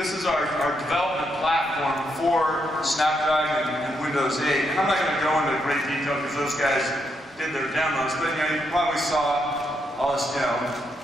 this is our, our development platform for Snapdragon and Windows 8. And I'm not going to go into great detail because those guys did their demos, but you know, you probably saw all this, you know,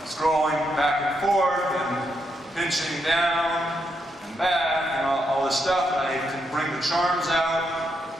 scrolling back and forth and pinching down and back and all, all this stuff. I can bring the charms out.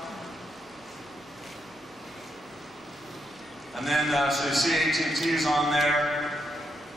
And then, uh, so you see AT&T is on there.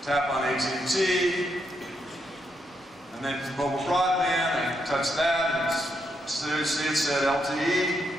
Tap on AT&T. And then mobile broadband, I touch that, and see it said LTE.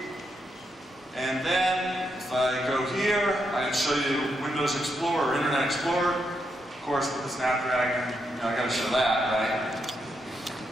And then, if I go here, I can show you Windows Explorer, Internet Explorer. Of course, with the Snapdragon, you know, I gotta show that, right?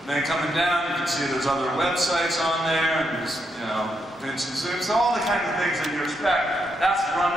Then coming down, you can see there's other websites on there, and there's, you know, pinch and zoom, so all the kind of things that you expect. That's running,